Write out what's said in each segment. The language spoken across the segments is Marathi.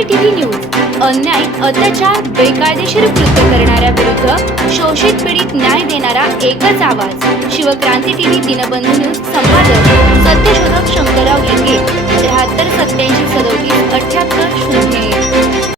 सीसीटीव्ही न्यूज अन्याय अत्याचार बेकायदेशीर कृत्य करणाऱ्या विरुद्ध शोषित पीडित न्याय देणारा एकच आवाज. शिवक्रांती टीव्ही दिनबंधू न्यूज संपादक सत्यशोधक शंकरराव लिंगे त्र्याहत्तर सत्याऐंशी सदोतीस अठ्याहत्तर शून्य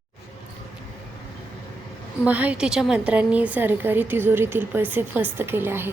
महायुतीच्या मंत्र्यांनी सरकारी तिजोरीतील पैसे फस्त केले आहेत.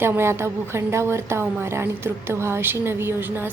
त्यामुळे आता भूखंडावर ताव मारा आणि तृप्त व्हा अशी नवी योजना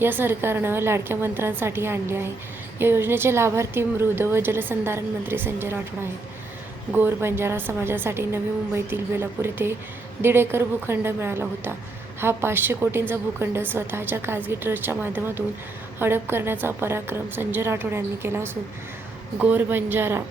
या सरकारनं लाडक्या मंत्र्यांसाठी आणली आहे. या योजनेचे लाभार्थी मृद व जलसंधारण मंत्री संजय राठोड आहेत. गोर बंजारा समाजासाठी नवी मुंबईतील बेलापूर येथे दीड एकर भूखंड मिळाला होता. हा पाचशे कोटींचा भूखंड स्वतःच्या खाजगी ट्रस्टच्या माध्यमातून हडप करण्याचा पराक्रम संजय राठोड यांनी केला असून गोर बंजारा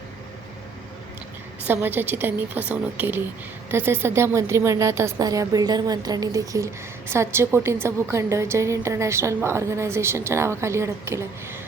समाजाची त्यांनी फसवणूक केली. आहे तसेच सध्या मंत्रिमंडळात असणाऱ्या बिल्डर मंत्र्यांनी देखील सातशे कोटींचा भूखंड जैन इंटरनॅशनल ऑर्गनायझेशनच्या नावाखाली हडप केला आहे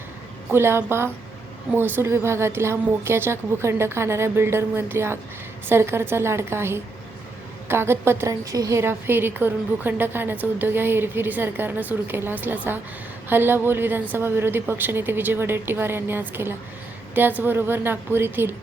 कुलाबा महसूल विभागातील हा मोक्याच्या भूखंड खाणाऱ्या बिल्डर मंत्री हा सरकारचा लाडका आहे. कागदपत्रांची हेराफेरी करून भूखंड खाण्याचा उद्योग या हेरफेरी सरकारनं सुरू केला असल्याचा हल्लाबोल विधानसभा विरोधी पक्षनेते विजय वडेट्टीवार यांनी आज केला. त्याचबरोबर नागपूर येथील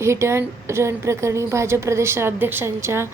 हिट अँड रन प्रकरणी भाजप प्रदेशाध्यक्षांच्या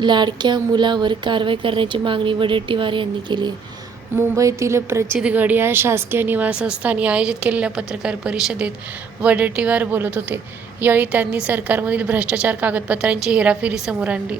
लाडक्या मुलावर कारवाई करण्याची मागणी वडेट्टीवार यांनी केली आहे. मुंबईतील प्रचितगड या शासकीय निवासस्थानी आयोजित केलेल्या पत्रकार परिषदेत वडेट्टीवार बोलत होते. यावेळी त्यांनी सरकारमधील भ्रष्टाचार कागदपत्रांची हेराफेरी समोर आणली.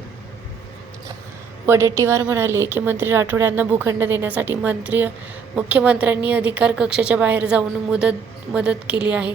वडेट्टीवार म्हणाले की मंत्री राठोड यांना भूखंड देण्यासाठी मंत्री मुख्यमंत्र्यांनी अधिकार कक्षाच्या बाहेर जाऊन मुदत मदत केली आहे.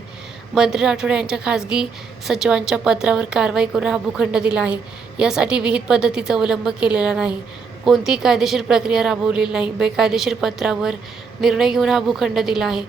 मंत्री राठोड यांच्या खासगी सचिवांच्या पत्रावर कारवाई करून हा भूखंड दिला आहे. यासाठी विहित पद्धतीचा अवलंब केलेला नाही. कोणतीही कायदेशीर प्रक्रिया राबवलेली नाही बेकायदेशीर पत्रावर निर्णय घेऊन हा भूखंड दिला आहे.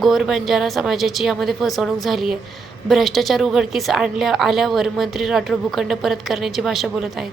गोर बंजारा समाजाची यामध्ये फसवणूक झाली आहे. भ्रष्टाचार उघडकीस आणल्या आल्यावर मंत्री राठोड भूखंड परत करण्याची भाषा बोलत आहेत.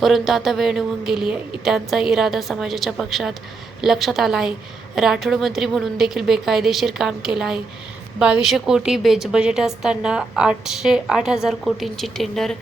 परंतु आता वेळ निघून गेली आहे. त्यांचा इरादा समाजाच्या पक्षात लक्षात आला आहे. राठोड मंत्री म्हणून देखील बेकायदेशीर काम केलं आहे. बावीसशे कोटी बेज बजेट असताना आठशे आठ हजार कोटींची टेंडर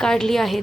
काढली आहेत.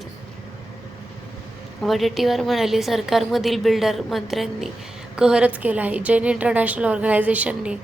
वडेट्टीवार म्हणाले सरकारमधील बिल्डर मंत्र्यांनी कहरच केला आहे. जैन इंटरनॅशनल ऑर्गनायझेशनने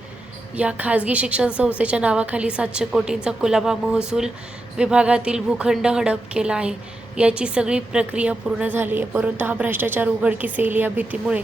या खाजगी शिक्षण संस्थेच्या नावाखाली सातशे कोटींचा कुलाबा महसूल विभागातील भूखंड हडप केला आहे. याची सगळी प्रक्रिया पूर्ण झाली आहे. परंतु हा भ्रष्टाचार उघडकीस येईल या भीतीमुळे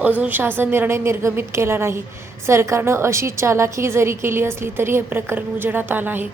अजून शासन निर्णय निर्गमित केला नाही. सरकारनं अशी चालाखी जरी केली असली तरी हे प्रकरण उजेडात आलं आहे.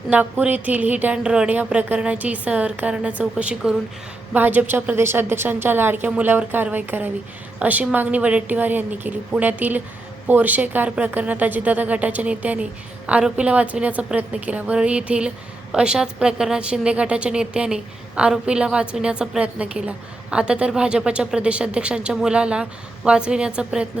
नागपूर येथील हिट अँड रन या प्रकरणाची सरकारनं चौकशी करून भाजपच्या प्रदेशाध्यक्षांच्या लाडक्या मुलावर कारवाई करावी अशी मागणी वडेट्टीवार यांनी केली. पुण्यातील पोर्शे कार प्रकरणात अजितदादा गटाच्या नेत्याने आरोपीला वाचविण्याचा प्रयत्न केला. वरळी येथील अशाच प्रकरणात शिंदे गटाच्या नेत्याने आरोपीला वाचविण्याचा प्रयत्न केला. आता तर भाजपाच्या प्रदेशाध्यक्षांच्या मुलाला वाचविण्याचा प्रयत्न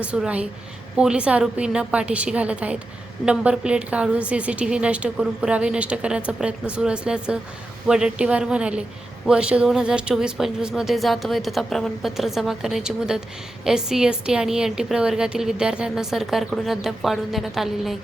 सुरू आहे. पोलीस आरोपींना पाठीशी घालत आहेत. नंबर प्लेट काढून सी सी टी व्ही नष्ट करून पुरावे नष्ट करण्याचा प्रयत्न सुरू असल्याचं वडट्टीवार म्हणाले. वर्ष दोन हजार चोवीस पंचवीसमध्ये जात वैधता प्रमाणपत्र जमा करण्याची मुदत एस सी एस टी आणि एन टी प्रवर्गातील विद्यार्थ्यांना सरकारकडून अद्याप वाढवून देण्यात आलेली नाही.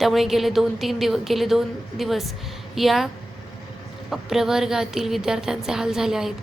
त्यामुळे गेले दोन तीन दिव गेले दोन दिवस या प्रवर्गातील विद्यार्थ्यांचे हाल झाले आहेत.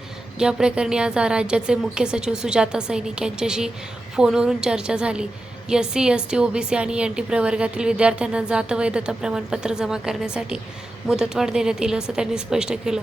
या प्रकरणी आज राज्याचे मुख्य सचिव सुजाता सैनिक यांच्याशी फोनवरून चर्चा झाली. S C S T OBC आणि एन टी प्रवर्गातील विद्यार्थ्यांना जात वैधता प्रमाणपत्र जमा करण्यासाठी मुदतवाढ देण्यात येईल असं त्यांनी स्पष्ट केलं.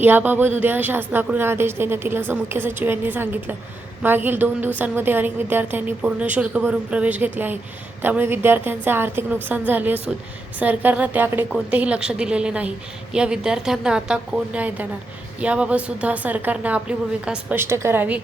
याबाबत उद्या शासनाकडून आदेश देण्यात येईल असं मुख्य सचिव यांनी सांगितलं. मागील दोन दिवसांमध्ये अनेक विद्यार्थ्यांनी पूर्ण शुल्क भरून प्रवेश घेतले आहे. त्यामुळे विद्यार्थ्यांचे आर्थिक नुकसान झाले असून सरकारनं त्याकडे कोणतेही लक्ष दिलेले नाही. या विद्यार्थ्यांना आता कोण न्याय देणार? याबाबत सुद्धा सरकारनं आपली भूमिका स्पष्ट करावी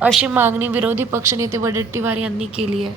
अशी मागणी विरोधी पक्षनेते वडेट्टीवार यांनी केली आहे.